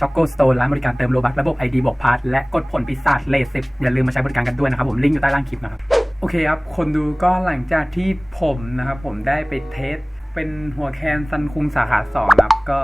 ช็อกโกสโตนร้านบริการเติมโลบัคระบบ ID บวกพาร์ทและกดผลปีศาจเลสิบอย่าลืมมาใช้บริการกันด้วยนะครับผมลิงก์อยู่ใต้ล่างคลิปนะครับโอเคครับ คนดูก็หลังจากที่ผมนะครับผมได้ไปเทสเป็นหัวแคนซันคุงสาขาสองนะครับก็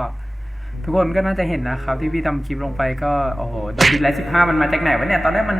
ทุกคนก็น่าจะเห็นนะครับ ที่พี่ทำคลิปลงไปก็ โอ้โหโดบิตไลท์สิบห้ามันมาจากไหนวะเนี่ย ตอนแรกมัน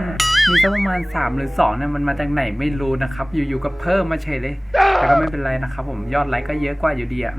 มีสักประมาณสามหรือสองเนี่ยมันมาจากไหนไม่รู้นะครับ อยู่ๆก็เพิ่มมาเฉยเลย แต่ก็ไม่เป็นไรนะครับผมยอดไลค์ก็เยอะกว่าอยู่ดีอะ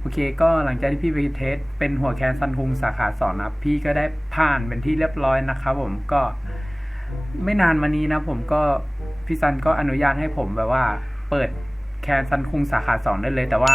โอเค ก็หลังจากที่พี่ไปเทสเป็นหัวแคนซันคุงสาขาสองนะพี่ก็ได้ผ่านเป็นที่เรียบร้อยนะครับผมก็ไม่นานมานี้นะผมก็พี่ซันก็อนุญาตให้ผมแบบว่า เปิดแคนซันคุงสาขาสองได้เลย แต่ว่า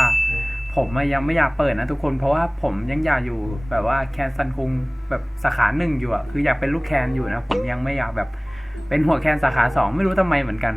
ผมยังไม่อยากเปิดนะทุกคนเพราะว่าผมยังอยากอยู่แบบว่าแคนซันคุงแบบสาขาหนึ่งอยู่อะคืออยากเป็นลูกแคนอยู่นะผมยังไม่อยากแบบเป็นหัวแคนสาขาสองไม่รู้ทำไมเหมือนกัน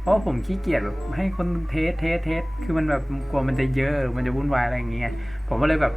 เพราะผมขี้เกียจแบบให้คนเทสเทสเทสคือมันแบบกลัวมันจะเยอะมันจะวุ่นวายอะไรอย่างเงี้ยผมก็เลยแบบ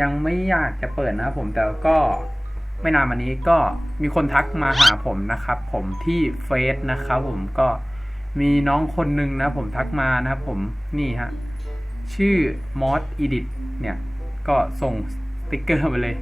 ยังไม่อยากจะเปิดนะครับผมแต่ก็ไม่นานมานี้ก็มีคนทักมาหาผมนะครับ ผมที่เฟซนะครับผมก็มีน้องคนหนึ่งนะผมทักมานะครับผมนี่ฮะ ชื่อมอสอีดิทเนี่ย ก็ส่งสติกเกอร์มาเลย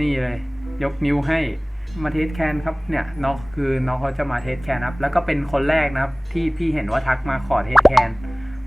นี่เลย ยกนิ้วให้มาเทสแคนครับเนี่ยน้องคือน้องเขาจะมาเทสแคนครับ แล้วก็เป็นคนแรกนะครับ ที่พี่เห็นว่าทักมาขอเทสแคน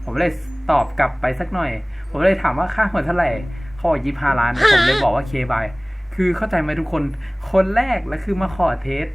ผมเลยตอบกลับไปสักหน่อย ผมเลยถามว่าค่าหัวเท่าไหร่เขาบอกยี่ห้าล้าน ผมเลยบอกว่าเคบายคือเข้าใจไหมทุกคนคนแรกแล้วคือมาขอเทส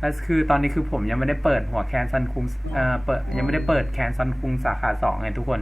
แล้วคือตอนนี้คือผมยังไม่ได้เปิดหัวแคนซันคุงเอ่อเปิดยังไม่ได้เปิดแคนซันคุงสาขาสองไงทุกคน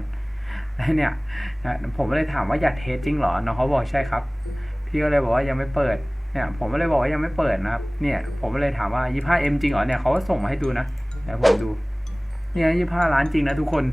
เนี่ยผมก็เลยถามว่าอยากเทสจริงเหรอน้องเขาบอกใช่ครับ พี่ก็เลยบอกว่ายังไม่เปิดเนี่ย ผมก็เลยบอกว่ายังไม่เปิดนะครับ เนี่ย ผมก็เลยถามว่า 25M จริงเหรอเนี่ยเขาก็ส่งมาให้ดูนะเดี๋ยวผมดู เนี่ย25ล้านจริงนะทุกคน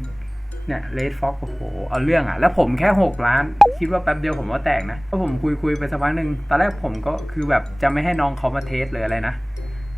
เนี่ยเลดฟ็อกโอ้โหเอาเรื่องอะแล้วผมแค่6ล้าน คิดว่าแป๊บเดียวผมว่าแตกนะเพราะผมคุยคุยไปสักพักหนึ่งตอนแรกผมก็คือแบบจะไม่ให้น้องเขามาเทสเลยอะไรนะ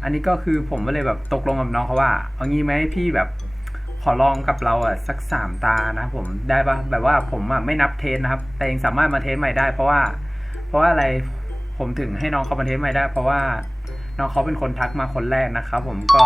อันนี้ก็คือผมก็เลยแบบตกลงกับน้องเขาว่า เอางี้ไหมพี่แบบ ขอลองกับเราอะสักสามตานะผมได้ปะแบบว่าผมอะไม่นับเทสนะครับ แต่ยังสามารถมาเทสใหม่ได้ เพราะว่า เพราะว่าอะไรผมถึงให้น้องเขามาเทสใหม่ได้ เพราะว่าน้องเขาเป็นคนทักมาคนแรกนะครับผมก็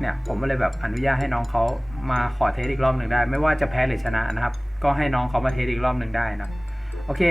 เนี่ยผมก็เลยแบบอนุญาตให้น้องเขามาขอเทสอีกรอบหนึ่งได้ ไม่ว่าจะแพ้หรือชนะนะครับ ก็ให้น้องเขามาเทสอีกรอบหนึ่งได้นะโอเค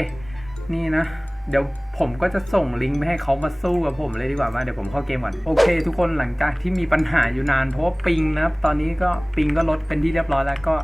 นี่นะ เดี๋ยวผมก็จะส่งลิงก์ไปให้เขามาสู้กับผมเลยดีกว่ามาเดี๋ยวผมเข้าเกมก่อนโอเค ทุกคนหลังจากที่มีปัญหาอยู่นานเพราะว่าปิงนะครับตอนนี้ก็ปิงก็ลดเป็นที่เรียบร้อยแล้วก็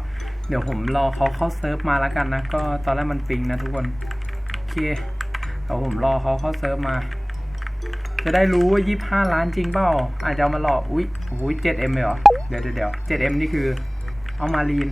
เดี๋ยวผมรอเขาเข้าเซิร์ฟมาแล้วกันนะก็ตอนแรกมันปิงนะทุกคนโอเคเดี๋ยวผมรอเขาเข้าเซิร์ฟมา จะได้รู้ว่ายี่ห้าล้านจริงเปล่าอาจจะเอามาหลอกอุ้ยอุ้ยเจ็ดเอ็มเลยเหรอเดี๋ยวเดี๋ยวเดี๋ยวเจ็ดเอ็มนี่คือ เอามาลีน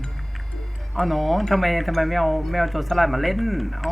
เอาน้องทำไมทำไมไม่เอาไม่เอาโจรสลัดมาเล่น เอา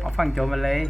เอาฝั่งโจรมาเลย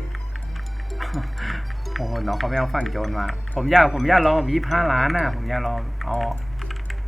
โอ้โหน้องเขาไม่เอาฝั่งโจรมา ผมอยากผมอยากลองยี่ห้าล้านน่ะ ผมอยากลองเอา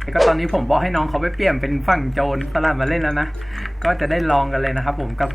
แต่ก็ตอนนี้ผมบอกให้น้องเขาไปเปลี่ยนเป็นฝั่งโจรสลัดมาเล่นแล้วนะ ก็จะได้ลองกันเลยนะครับผมกับ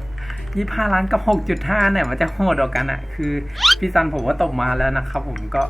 ยี่ห้าล้านกับหกจุดห้าเนี่ยมันจะโหดกว่ากันอะ คือพี่ซันผมว่าตกมาแล้วนะครับผมก็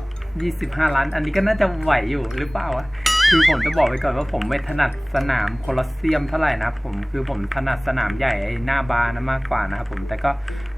ยี่สิบห้าล้าน อันนี้ก็น่าจะไหวอยู่หรือเปล่าวะคือผมจะบอกไว้ก่อนว่าผมไม่ถนัดสนามโคลอสเซียมเท่าไหร่นะผมคือผมถนัดสนามใหญ่ไอหน้าบาร์นะมากกว่านะครับผมแต่ก็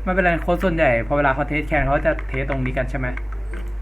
ไม่เป็นไรค้ชส่วนใหญ่พอเวลาเขาเทสแคนเขาจะเทสตรงนี้กันใช่ไหม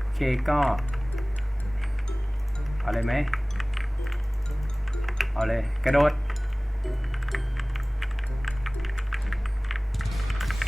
โอเคก็เอาเลยไหมเอาเลยกระโดด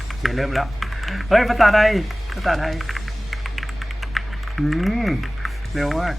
โอเคเริ่มแล้ว เฮ้ยภาษาไทยภาษาไทยอืมเร็วมาก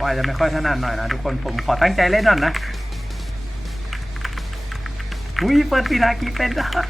ว่าจะไม่ค่อยถนัดหน่อยนะทุกคนผมขอตั้งใจเล่นหน่อยนะอุ้ยเปิดปีนากีเป็นอะ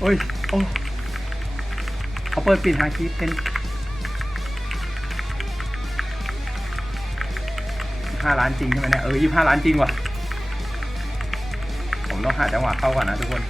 โอ้ย โอ้เขาเปิดปีนากีเป็นห้าล้านจริงใช่ไหมเนี่ย เออยี่ห้าล้านจริงว่ะ ผมต้องหาจังหวะเข้าก่อนนะทุกคน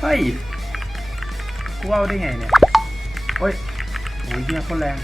เฮ้ย กูเอาได้ไงเนี่ย โอ้ยโอ้ยเฮียโคนแรง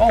โอ้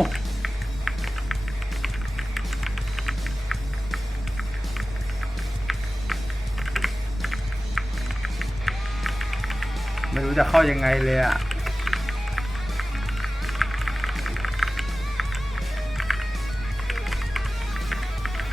ไม่รู้จะเข้ายังไงเลยอะ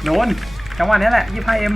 โนนจังหวะนี้แหละ 25M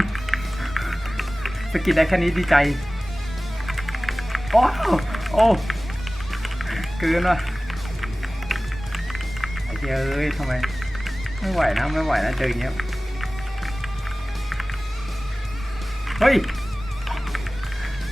สกิดได้แค่นี้ดีใจ โอ้ โอ้ เกินว่ะ เหี้ยเอ้ยทำไม ไม่ไหวนะ ไม่ไหวนะ เจออย่างเงี้ย เฮ้ย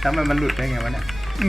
ทำไมมันหลุดได้ไงวะเนี่ยอื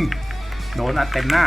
โดนอัดเต็มหน้า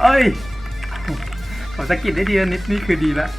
เอ้ยผมสกิดได้ดีนิดนี่คือดีแล้ว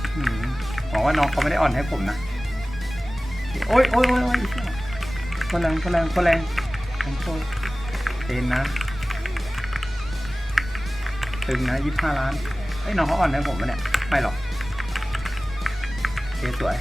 หวังว่าน้องเขาไม่ได้อ่อนให้ผมนะ โอ้ยโอ้ยโอ้ยโอ้ยคนแรงคนแรงคนแรงผมโทษเต็นนะ ตึงนะยี่ห้าล้านไอ้ยน้องเขาอ่อนให้ผมปะเนี่ย ไม่หรอกเคสวย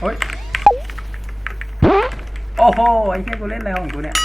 โอ้ย โอ้โห ไอ้แค่กูเล่นแล้วของกูเนี่ย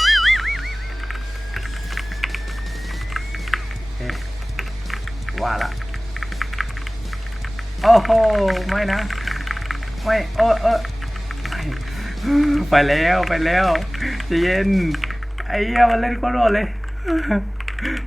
ว่าละ โอ้โห ไม่นะ ไม่เออเออไปแล้วไปแล้วจะเย็นไอ้เหี้ยมันเล่นโคตรโหดเลย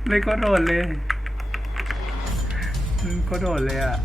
เล่นโคตรโหดเลยโคตรโหดเลยอะ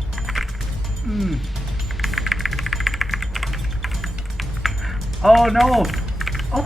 อืมโอ้ no โอ้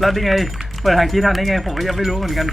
เราได้ไง เปิดทางคิดทันได้ไง ผมก็ยังไม่รู้เหมือนกัน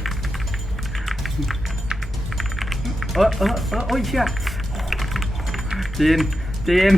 เออเออเออโอ้ยเชี่ยจีนจีน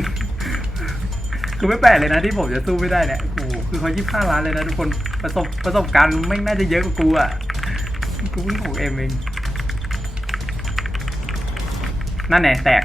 คือไม่แปลกเลยนะที่ผมจะสู้ไม่ได้เนี่ยโอ้โหคือเขายี่ห้าล้านเลยนะทุกคนประสบประสบการณ์ไม่น่าจะเยอะกว่ากูอะกูเพิ่งหกเอ็มเองนั่นแหละแตก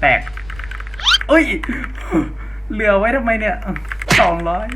แตกเอ้ยเหลือไว้ทำไมเนี่ยสองร้อย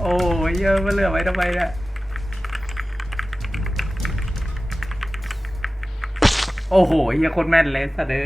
โอ้ยเยอะมาเหลือไว้ทำไมเนี่ยโอ้โหเฮียโคนแม่นเลยสัตว์เลย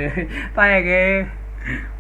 แตกเอง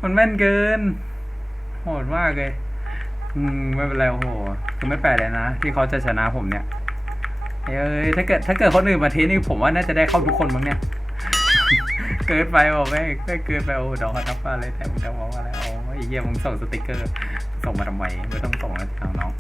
มันแม่นเกิน โหดมากเลย อืมไม่เป็นไรโอ้โหคือไม่แปลกเลยนะ ที่เขาจะชนะผมเนี่ย เอ้ยถ้าเกิดถ้าเกิดคนอื่นมาเทสนี่ผมว่าน่าจะได้เข้าทุกคนมั้งเนี่ย เกินไปบอกไม่ไม่เกินไปโอ้ดอกทับฟ้าเลยแต่มึงจะบอกว่าอะไรเอาไอ้เหี้ยมึงส่งสติกเกอร์ ส่งมาทำไมไม่ต้องส่งแล้วทางน้อง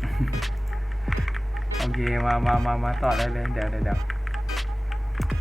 โอเคมามามามาต่อได้เลยเดี๋ยวเดี๋ยวเดี๋ยว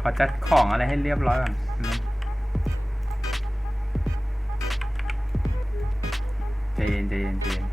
ขอจัดของอะไรให้เรียบร้อยก่อน เย็นใจเย็นใจเย็น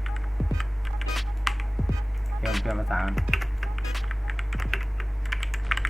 เดี๋ยวผมเปลี่ยนภาษากัน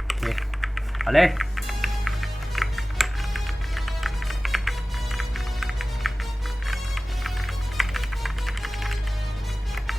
โอเคเอาเลย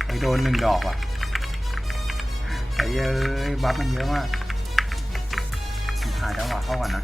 ไปโดนหนึ่งดอกว่ะไอ้เย้ยบัฟมันเยอะมากผมหาจังหวะเข้าก่อนนะ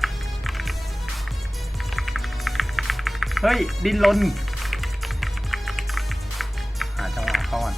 เฮ้ย ดินลน เข้าก่อน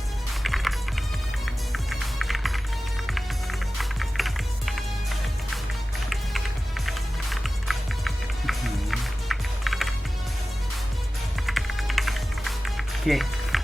โอเค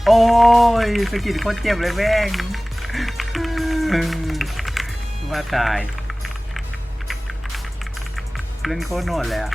โอ้ยสกิดโคตรเจ็บเลยแม่งว่าตาย เล่นโคตรโหดเลยอะ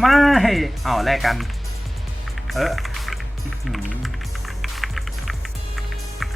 ไม่ เอาแลกกัน เอออื้อหือ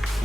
โอเค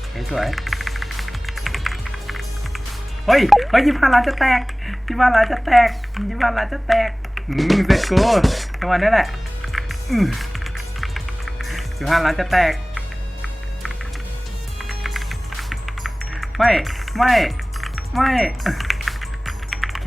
โอเคสวย เฮ้ย เฮ้ยยี่ห้าล้านจะแตกยี่ห้าล้านจะแตกยี่ห้าล้านจะแตก อืมเสร็จกูจังหวะนี้แหละอืมยี่ห้าล้านจะแตก ไม่ ไม่ ไม่ โอเค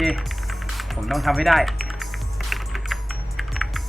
ผมต้องทำให้ได้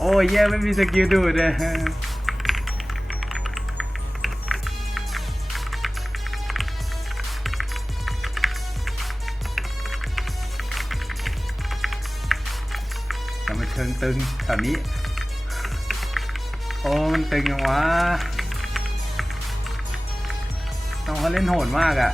โอ้ยแย่ไม่มีสกิลดูดเลยจะมาเชิงตึงแถวนี้ โอ้มันตึงยังวะน้องเขาเล่นโหดมากอะ่ะ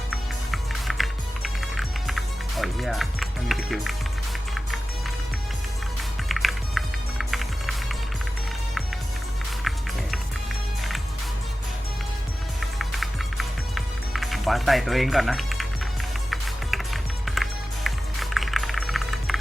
โอ้ยเฮียมันมีสกิล วาดใส่ตัวเองก่อนนะ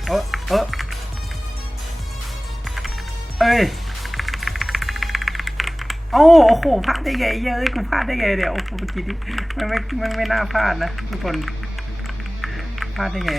เออเออเอ้ยโอ้โอ้โหพลาดได้ไงเยอะเอ้ยกูพลาดได้ไงเดี๋ยวโอ้โหเมื่อกี้นี้ไม่ไม่ไม่ไม่น่าพลาดนะทุกคนพลาดได้ไง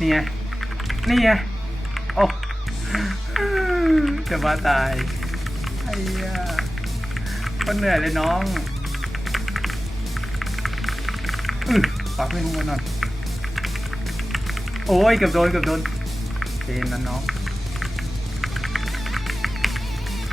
นี่ไงนี่ไงโอ้จะบ้าตายไอ้ ก็เหนื่อยเลยน้องอือปักไม่รู้มันนอนโอ้ยเกือบโดนเกือบโดนเกมนั้นน้อง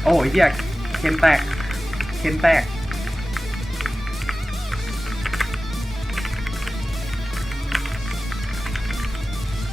โอ้ยเหี้ยเคนแตกเคนแตก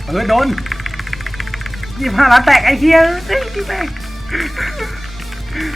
เออโดนยี่ห้าล้านแตกไอ้เฮียยี่แม่ง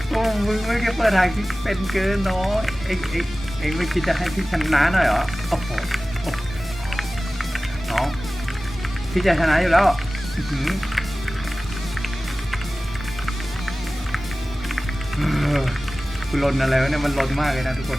โอ้มึงไม่แค่เปิดทางที่เป็นเกินน้อยเอ็งเอ็งเอ็งไม่คิดจะให้พี่ชนะหน่อยเหรอโอ้โหน้องพี่จะชนะอยู่แล้วคุณลนอะไรวะเนี่ยมันลนมากเลยนะทุกคน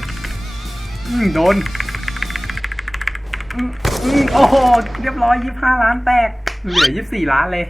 อืโดนอืมอืมโอ้โหเรียบร้อยยี่ห้าล้านแตก เหลือยี่สี่ล้านเลย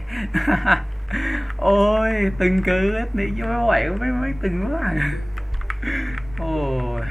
โอ้ย ตึงเกินนี่ยังไม่ไหวไม่ไม่ตึงมากโอ้ย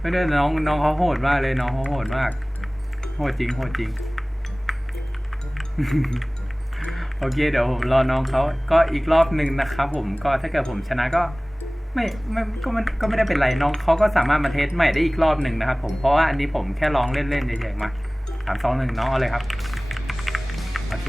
ไม่ได้น้องน้องเขาโหดมากเลยน้องเขาโหดมาก โหดจริงโหดจริง โอเค เดี๋ยวผมรอน้องเขาก็อีกรอบหนึ่งนะครับผมก็ถ้าเกิดผมชนะก็ไม่ไม่ก็มันก็ไม่ได้เป็นไรน้องเขาก็สามารถมาเทสใหม่ได้อีกรอบหนึ่งนะครับ ผมเพราะว่าอันนี้ผมแค่ลองเล่นๆเฉยๆมาสามสองหนึ่งน้องเอาเลยครับ โอเค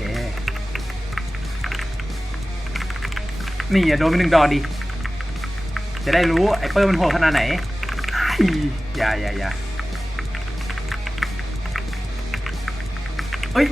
นี่อย่าโดนไปหนึ่งดอกดิ จะได้รู้ไอ้เปิ้ลมันโหดขนาดไหนอย่าอย่าอย่าเอ้ย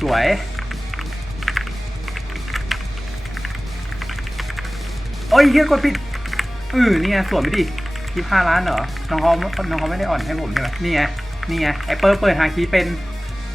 สวย โอ้ยเฮียกดผิดเออนี่ไงสวนไปดิยี่ห้าล้านเหรอ น้องเขาน้องเขาไม่ได้อ่อนให้ผมใช่ไหมนี่ไง นี่ไง ไอเปิลเปิดฮาคีเป็น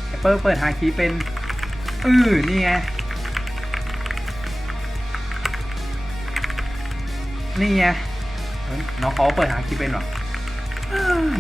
ไอเปิลเปิดฮาคีเป็นเออนี่ไง นี่ไงน้องเขาเปิดฮาคีเป็นหรอ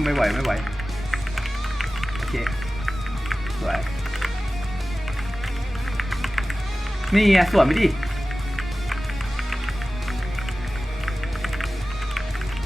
ไม่ไหวไม่ไหวโอเคสวยนี่ไงสวนไปดิ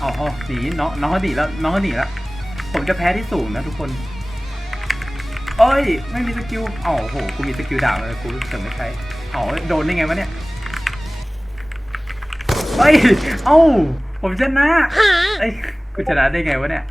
อ๋อหนีน้องน้องเขาหนีแล้วน้องเขาหนีแล้วผมจะแพ้ที่สูงนะทุกคนเอ้ย ไม่มีสกิลอ๋อโห กูมีสกิลดาบเลยกูแต่ไม่ใช้อ๋อโดนได้ไงวะเนี่ย เฮ้ย เอ้า ผมชนะเอ้ยกูชนะได้ไงวะเนี่ย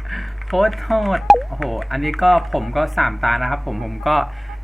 โคตรโทษโอ้โห อันนี้ก็ผมก็สามตานะครับ ผมผมก็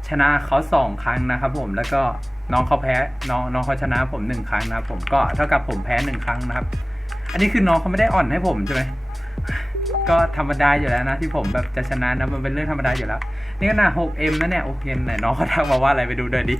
ชนะเขาสองครั้งนะครับ ผมแล้วก็น้องเขาแพ้น้องน้องเขาชนะผมหนึ่งครั้งนะครับผมก็เท่ากับผมแพ้หนึ่งครั้งนะครับ อันนี้คือน้องเขาไม่ได้อ่อนให้ผมใช่ไหมก็ธรรมดาอยู่แล้วนะที่ผมแบบจะชนะนะมันเป็นเรื่องธรรมดาอยู่แล้ว นี่ก็น่า 6M นะเนี่ยโอเคไหนน้องเขาทักมาว่าอะไรไปดูหน่อยดิ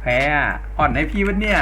แพ้อะอ่อนให้พี่วันเนี่ย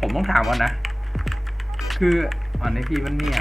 ผมต้องถามก่อนนะ คืออ่อนให้พี่วันเนี่ย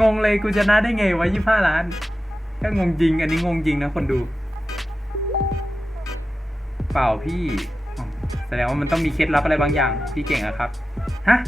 งงเลยกูชนะได้ไงวะยี่ห้าล้านก็งงจริง อันนี้งงจริงนะคนดู เปล่าพี่ แสดงว่ามันต้องมีเคล็ดลับอะไรบางอย่าง พี่เก่งอะครับ ฮะ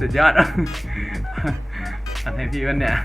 สุดยอดอันให้พี่วันเนี่ย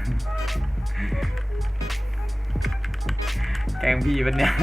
แกล้งพี่วันเนี่ย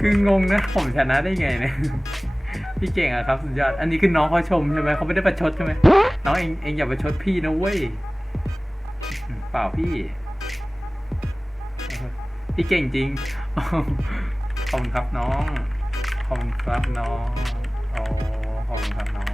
คืองงนะผมชนะได้ไงเนี่ยพี่เก่งอะครับสุดยอด อันนี้คือน้องเขาชมใช่ไหมเขาไม่ได้ประชดใช่ไหมน้องเองเองอย่าประชดพี่นะเว้ยเปล่าพี่ พี่เก่งจริงขอบคุณครับน้องขอบคุณครับน้องโอ้ขอบคุณครับน้อง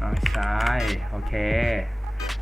น้องชายโอเค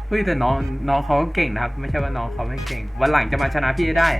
เฮ้ยแต่น้องน้องเขาก็เก่งนะครับ ไม่ใช่ว่าน้องเขาไม่เก่ง วันหลังจะมาชนะพี่ได้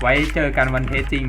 ไว้เจอกันวันเทสจริง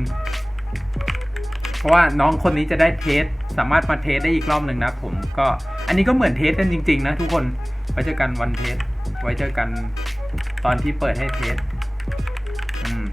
เพราะว่าน้องคนนี้จะได้เทสสามารถมาเทสได้อีกรอบหนึ่งนะผมก็อันนี้ก็เหมือนเทสกันจริง ๆ นะทุกคนไว้เจอกันวันเทสไว้เจอกันตอนที่เปิดให้เทสอืม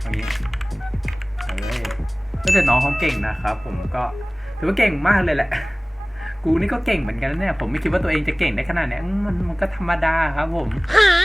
อย่างนี้เฮ้ยก็แต่น้องเขาเก่งนะครับ ผมก็ถือว่าเก่งมากเลยแหละ กูนี่ก็เก่งเหมือนกันนะเนี่ย ผมไม่คิดว่าตัวเองจะเก่งได้ขนาดเนี้ยมันมันก็ธรรมดาครับผม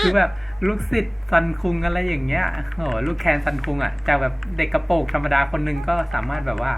คือแบบลูกศิษย์ซันคุงอะไรอย่างเงี้ยโอ้โหลูกแคนซันคุงอะจากแบบเด็กกระโปรงธรรมดาคนหนึงก็สามารถแบบว่า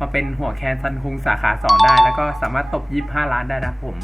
มาเป็นหัวแคนซันคุงสาขาสองได้ แล้วก็สามารถตบยี่ห้าล้านได้นะครับผม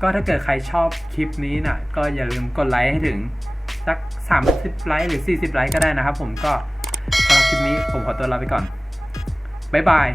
ก็ถ้าเกิดใครชอบคลิปนี้น่ะก็อย่าลืมกดไลค์ให้ถึงสักสามสิบไลค์หรือสี่สิบไลค์ก็ได้นะครับผมก็สำหรับคลิปนี้ผมขอตัวลาไปก่อนบ๊ายบาย